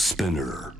Spinner.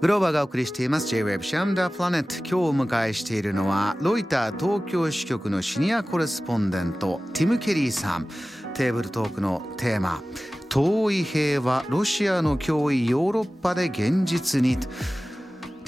グローバがお送りしています。J-Web シャムダープラネット今日お迎えしているのはロイター東京支局のシニアコレスポンデントティム・ケリーさん。テーブルトークのテーマ遠い平和ロシアの脅威ヨーロッパで現実に。テ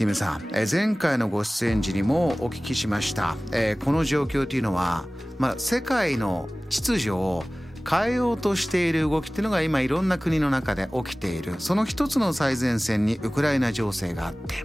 ィムさん、前回のご出演時にもお聞きしました、えー、この状況というのは、まあ、世界の秩序を変えようとしている動きっていうのが今いろんな国の中で起きている。その一つの最前線にウクライナ情勢があって、はい、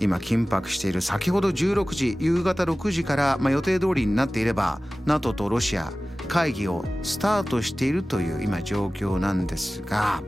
今緊迫している。先ほど16時夕方6時から、まあ、予定通りになっていれば NATO とロシア会議をスタートしているという今状況なんですが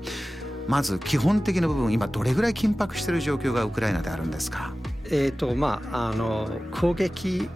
まず基本的な部分今どれぐらい緊迫している状況がウクライナであるんですか？えーとまあ、あの攻撃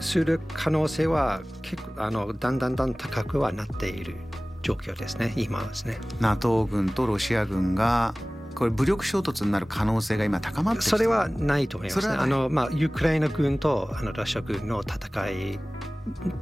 する可能性は結構あのだんだんだん高くはなっている状況ですね。今ですね。NATO 軍とロシア軍がこれ武力衝突になる可能性が今高まってそれはないと思います、ね、あのまあウクライナ軍とあのロシア軍の戦い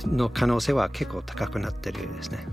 の可能性は結構高くなってるですね。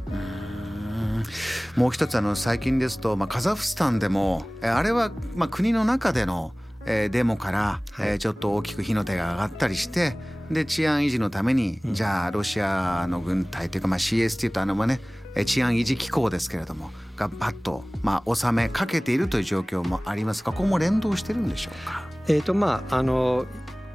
もう一つあの最近ですと、まあ、カザフスタンでもあれはまあ国の中でのえー、デモから、はい、えー、ちょっと大きく火の手が上がったりしてで治安維持のために、うん、じゃあロシアの軍隊というか、まあ、CST とあのね治安維持機構ですけれどもがバッと、まあ、収めかけているという状況もありますがここも連動してるんでしょうか？えーとまあ、あの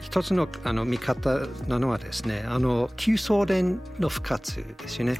一つのあの見方なのはですねあの旧ソ連の不活ですよね。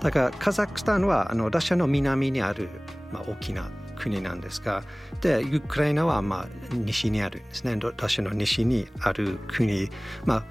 だからカザフスタンはあのロシアの南にある、まあ、大きな国なんですがでウクライナはまあ西にあるんですねロシアの西にある国、まあ、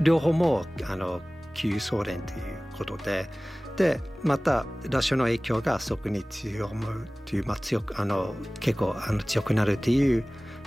両方もあの旧ソ連ということででまたロシアの影響がそこに強むという、まあ、強くあの結構あの強くなるという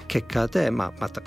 結果で、まあ、また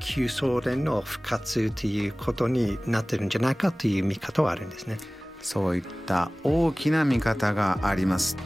旧ソ連の復活ということになってるんじゃないかという見方はあるんですね。そういった大きな見方があります。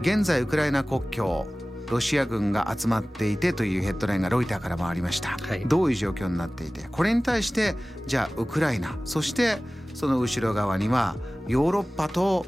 現在ウクライナ国境ロシア軍が集まっていてというヘッドラインがロイターからもありました、はい、どういう状況になっていてこれに対してじゃあウクライナそしてその後ろ側にはヨーロッパと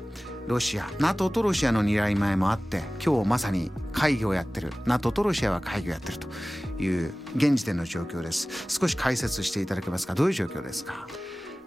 ロシア NATO とロシアの狙い前もあって今日まさに会議をやってる。NATO とロシアは会議をやってるという現時点の状況です。少し解説していただけますか。どういう状況ですか。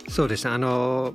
そうです。ねあの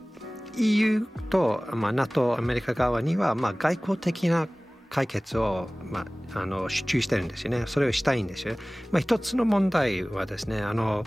EU と、まあ、NATO アメリカ側には、まあ、外交的な解決を、まあ、あの主張してるんですよねそれをしたいんですよ。まあ、一つの問題はですねあの、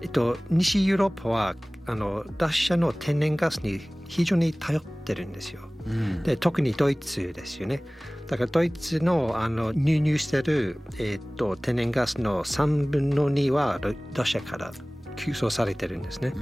えっと、西ヨーロッパはあのロシアの天然ガスに非常に頼ってるんですよ。うん、で特にドイツですよね。だからドイツのあの入入してる、えー、っと天然ガスの3分の2はロシアから吸収されてるんですね。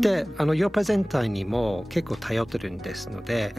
であのヨーロッパ全体にも結構頼ってるんですので、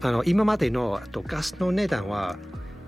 あの今までのあとガスの値段は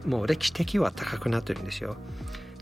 もう歴史的は高くなってるんですよ。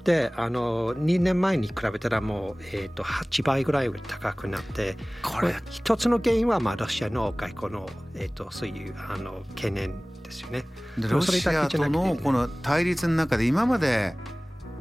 であの2年前に比べたらもう、えー、と8倍ぐらい高くなってこれ一つの原因は、まあ、ロシアの外交の、えー、とそういうあの懸念ですよね。ロシアとのこの対立の中で今まで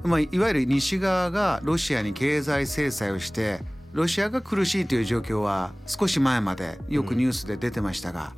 まあ、いわゆる西側がロシアに経済制裁をしてロシアが苦しいという状況は少し前までよくニュースで出てましたが、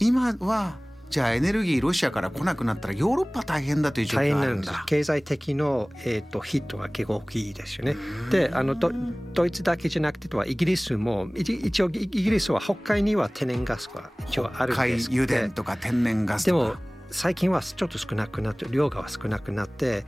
うん、今はじゃあエネルギーロシアから来なくなったらヨーロッパ大変だという状況があるんだ。経済的の、えーと、ヒットは結構大きいですよね。であのドドイツだけじゃなくてはイギリスも一応イギリスは北海には天然ガスが一応あるんです北海油田とか天然ガスでも最近はちょっと少なくなって量が少なくなって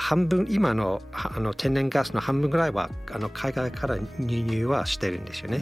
半分今のあの天然ガスの半分ぐらいはあの海外から輸入はしてるんですよね。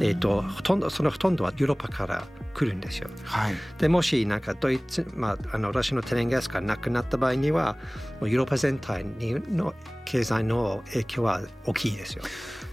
えーと、ほとんどそのほとんどはヨーロッパから来るんですよ。はい、でもしなんかドイツ、まあ、あのロシアの天然ガスがなくなった場合にはヨーロッパ全体にの経済の影響は大きいですよ。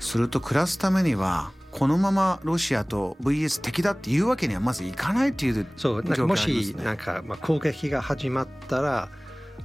すると暮らすためにはこのままロシアと VS 敵だっていうわけにはまずいかないという、ね、そうもしなんか、まあ、攻撃が始まったら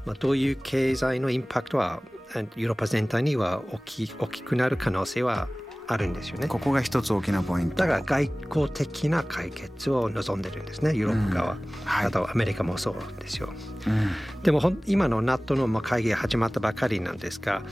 まあ、どういう経済のインパクトはヨーロッパ全体には大き大きくなる可能性はあるんですよね。ここが一つ大きなポイント。だから外交的な解決を望んでるんですね、ヨーロッパ側。うんはい、あとアメリカもそうですよ。うん、でも今の NATO の会議が始まったばかりなんですが、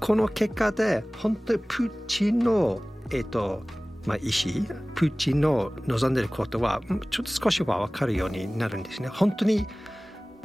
この結果で本当にプーチンの、えーと、まあ、意思プーチンの望んでいることはちょっと少しは分かるようになるんですね。本当に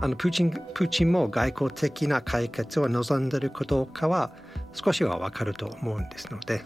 あのプーチンプーチンも外交的な解決を望んでいるかどうかは少しは分かると思うんですので。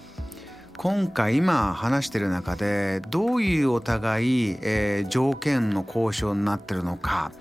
今回今話している中でどういうお互い、えー、条件の交渉になってるのか。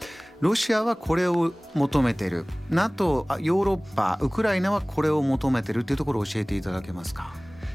ロシアはこれを求めてる。NATO ヨーロッパウクライナはこれを求めてるっていうところを教えていただけますか？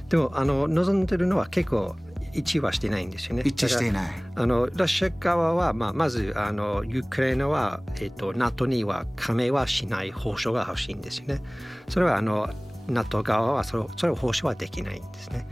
でもあの望んでるのは結構一致はしてないんですよね。一致していない。あのロシア側は、まあ、まずあのウクライナは、えーと、NATO には加盟はしない保証が欲しいんですよね。それはあの NATO 側はそれそれを保証はできないんですね。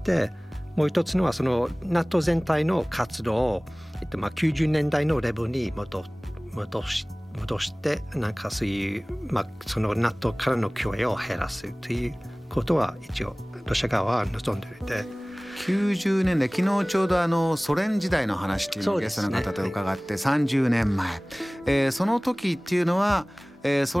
でもう一つのはその NATO 全体の活動を、えっと、まあ90年代のレベルに戻戻し戻してなんかそういう、まあ、その NATO からの供与を減らすということは一応ロシア側は望んでいて。90年代昨日ちょうどあのソ連時代の話っていうのをゲストの方と伺って、30年前、えー、その時っていうのは、えー、ソ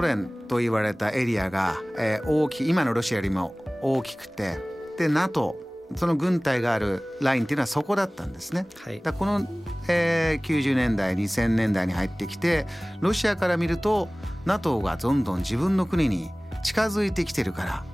連と言われたエリアが、えー、大きい今のロシアよりも大きくてで NATO その軍隊があるラインっていうのはそこだったんですね。はい、だこの、えー、90年代2000年代に入ってきてロシアから見ると NATO がどんどん自分の国に近づいてきてるか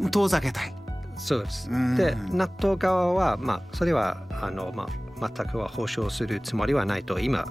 ら遠ざけたい。そうです。で NATO 側は、まあ、それはあの、まあ、全くは保証するつもりはないと今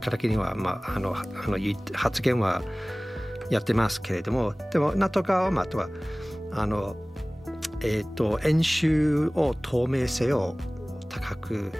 からきには、まあ、あのあの発言はやってますけれどもでも NATO 側はまあはあのえーと、演習を透明性を高く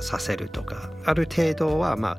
させるとかある程度はまあ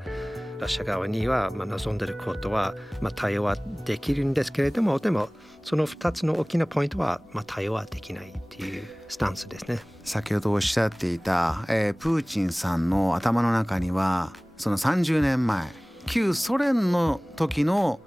ロシア側にはまあ望んでいることはまあ対応はできるんですけれどもでもその2つの大きなポイントはまあ対応はできないっていうスタンスですね。先ほどおっしゃっていた、えー、プーチンさんの頭の中にはその30年前旧ソ連の時の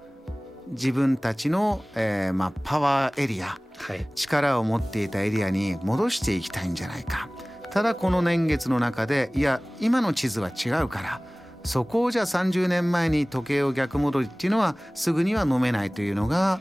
自分たちの、えーまあ、パワーエリアはい、力を持っていたエリアに戻していきたいんじゃないかただこの年月の中でいや今の地図は違うからそこをじゃあ30年前に時計を逆戻りっていうのはすぐには飲めないというのが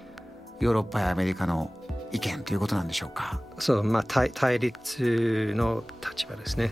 ヨーロッパやアメリカの意見ということなんでしょうか？そうまあ対対立の立場ですね。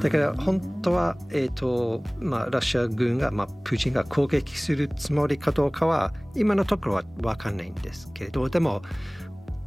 だから本当はえっ、ー、とまあロシア軍がまあプーチンが攻撃するつもりかどうかは今のところは分かんないんですけれどでも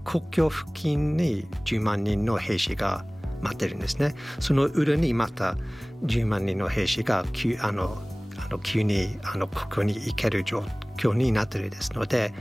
国境付近に10万人の兵士が待ってるんですね。その裏にまた10万人の兵士が急あのあの急にあのここに行ける状況になってるですので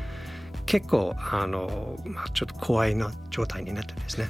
結構あの、まあ、ちょっと怖いな状態になってるんですね。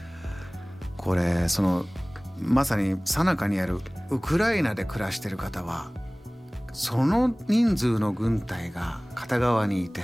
これそのまさにさなかにあるウクライナで暮らしてる方はその人数の軍隊が片側にいて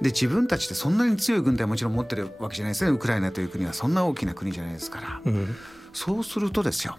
で自分たちってそんなに強い軍隊もちろん持ってるわけじゃないですね。ウクライナという国はそんな大きな国じゃないですから、うん、そうするとですよ。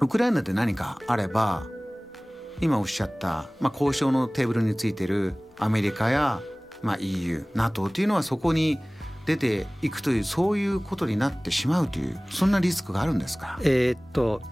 ウクライナで何かあれば今おっしゃった、まあ、交渉のテーブルについてるアメリカや、まあ、EU、NATO というのはそこに出ていくというそういうことになってしまうというそんなリスクがあるんですか？えー、っと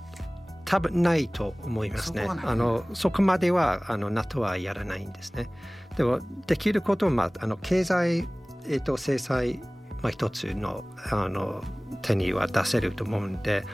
多分ないと思いますね。あのそこまではあの NATO はやらないんですね。でもできることは、まあ、あの経済、えー、と制裁、まあ、一つのあの手には出せると思うんで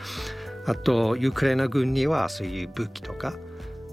あとウクライナ軍にはそういう武器とか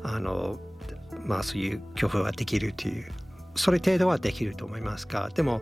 あの、まあ、そういう供付はできるというそれ程度はできると思いますがでも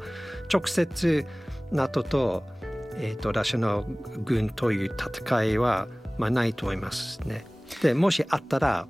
直接 NATO と,、えー、とラシアの軍という戦いは、まあ、ないと思いますね。でもしあったら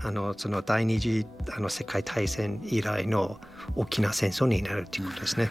あのその第二次あの世界大戦以来の大きな戦争になるということですね。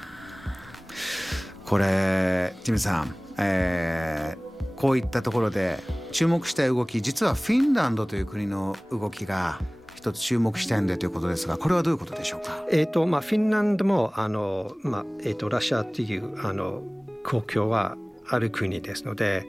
これティムさん、えー、こういったところで注目したい動き実はフィンランドという国の動きが一つ注目したいんだということですがこれはどういうことでしょうか、えーとまあ、フィンランドもあの、まあえーと、ラシアというあの国境はある国ですので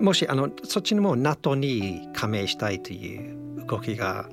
もしあのそっちにも NATO に加盟したいという動きが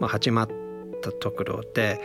まあ、始まったところで、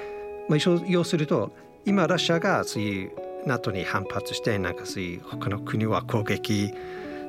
まあ、要すると今ロシアがそういう NATO に反発してなんかそういう他の国は攻撃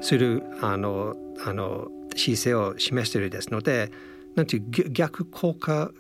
するあのあの姿勢を示しているですのでなんていう逆効果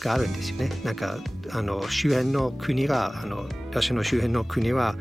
があるんですよね。なんかあの周辺の国があのロシアの周辺の国は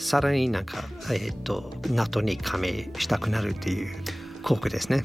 さらになんか、えーと、NATO に加盟したくなるっていう。航空ですね。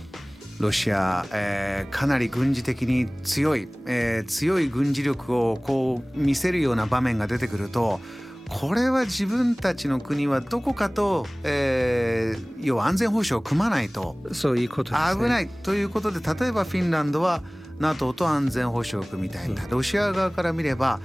ロシア、えー、かなり軍事的に強い、えー、強い軍事力をこう見せるような場面が出てくるとこれは自分たちの国はどこかと、えー、要は安全保障を組まないとそういうこと危ないということで例えばフィンランドは NATO と安全保障を組みたいんだ、うん、ロシア側から見れば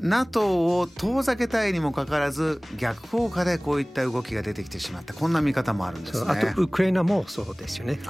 NATO を遠ざけたいにもかかわらず逆効果でこういった動きが出てきてしまったこんな見方もあるんですね。あとウクライナもそうですよね。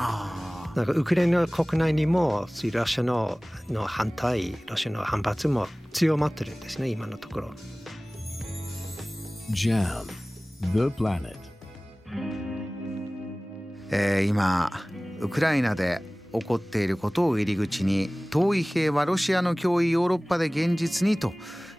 なんかウクライナ国内にもロシアのの反対ロシアの反発も強まってるんですね今のところ。Jam, the planet. えー、今ウクライナで起こっていることを入り口に遠い平和ロシアの脅威ヨーロッパで現実にと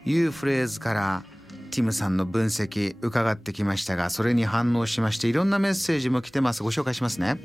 いうフレーズからティムさんの分析伺ってきましたがそれに反応しましていろんなメッセージも来てます。ご紹介しますね、はい。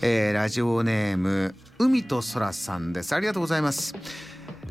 えー、ラジオネーム海と空さんです。ありがとうございます。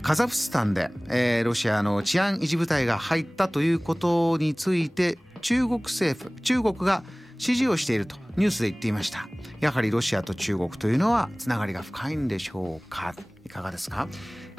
カザフスタンで、えー、ロシアの治安維持部隊が入ったということについて中国政府中国が支持をしているとニュースで言っていました。やはりロシアと中国というのはつながりが深いんでしょうか？いかがですか？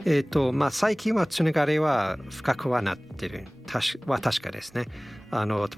えーとまあ、最近はつながりは深くはなってる。は確かですね。あの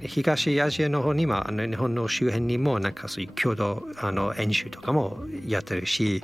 東アジアの方にもあの日本の周辺にもなんかそういう共同あの演習とかもやってるし。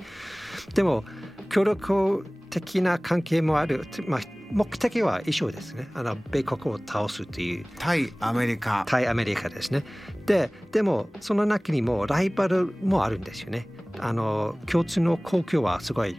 でも協力的な関係もある、まあ、目的は一緒ですね。あの米国を倒すという。対アメリカ。対アメリカですね。ででもその中にもライバルもあるんですよね。あの共通の公共はすごい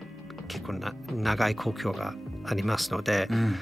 結構な長い公共がありますので、うん、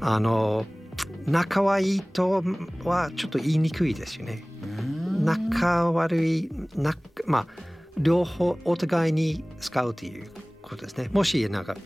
あの仲はいいとはちょっと言いにくいですよね。仲悪いなまあ両方お互いに使うということですね。もしなんか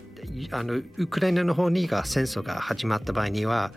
あのウクライナの方にが戦争が始まった場合には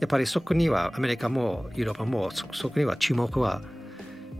やっぱりそこにはアメリカもヨーロッパもそこには注目は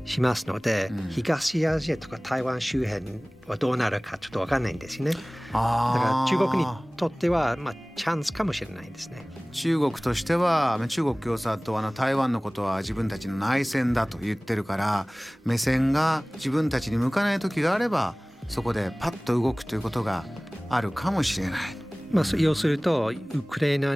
しますので、うん、東アジアとか台湾周辺はどうなるかちょっと分かんないんですよね。だから中国にとっては、まあ、チャンスかもしれないですね。中国としては中国共産党は台湾のことは自分たちの内戦だと言ってるから目線が自分たちに向かない時があればそこでパッと動くということがあるかもしれない。まあ、要するとウクライナ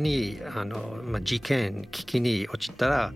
にあの、まあ、事件危機に陥ったら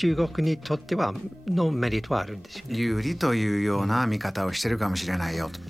中国にとってはのメリットはあるんですよ、ね、有利というような見方をしてるかもしれないよと。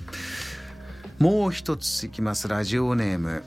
もう一ついきます。ラジオネーム。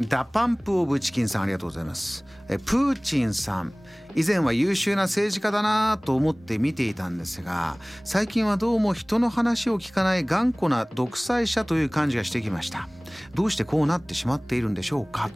ダパンプオブチキンさんありがとうございます。えプーチンさん。以前は優秀な政治家だなと思って見ていたんですが最近はどうも人の話を聞かない頑固な独裁者という感じがしてきました。どうしてこうなってしまっているんでしょうか？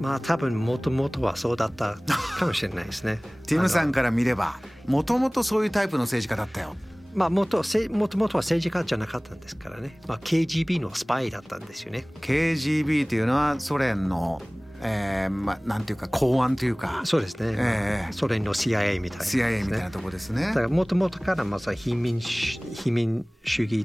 まあ多分もともとはそうだったかもしれないですね。ティムさんから見ればもともとそういうタイプの政治家だったよ。まあもともともとは政治家じゃなかったんですからね、まあ、KGB のスパイだったんですよね。KGB というのはソ連のえー、まあなんていうか公安というかそうですね、えー、ソ連の CIA みたいな、ね、CIA みたいなとこですねだからもともとからまずは非民非民主義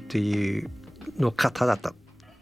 というの方だった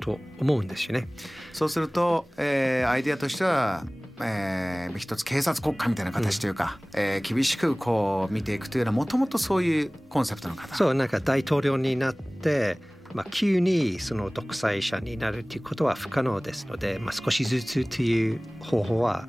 と思うんですよね。そうすると、えー、アイデアとしてはえー、一つ警察国家みたいな形というか、うん、えー、厳しくこう見ていくというのはもともとそういうコンセプトの方そうなんか大統領になって、まあ、急にその独裁者になるということは不可能ですので、まあ、少しずつという方法は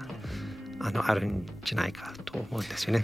あのあるんじゃないかと思うんですよね。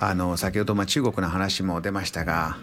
あの先ほどまあ中国の話も出ましたが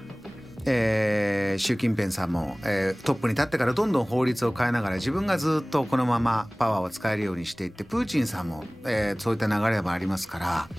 えー、習近平さんも、えー、トップに立ってからどんどん法律を変えながら自分がずっとこのままパワーを使えるようにしていってプーチンさんも、えー、そういった流れもありますから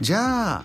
じゃあ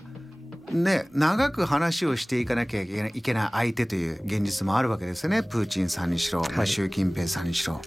ね長く話をしていかなきゃいけない相手という現実もあるわけですよねプーチンさんにしろ、まあ、習近平さんにしろ。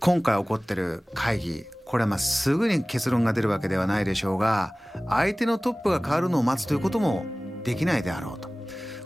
今回起こってる会議これはまあすぐに結論が出るわけではないでしょうが相手のトップが変わるのを待つということもできないであろうと。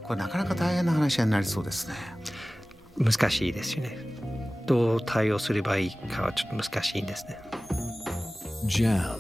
これなかなか大変な話になりそうですね。難しいですよね。どう対応すればいいかはちょっと難しいんですね。JAM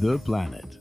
The Planet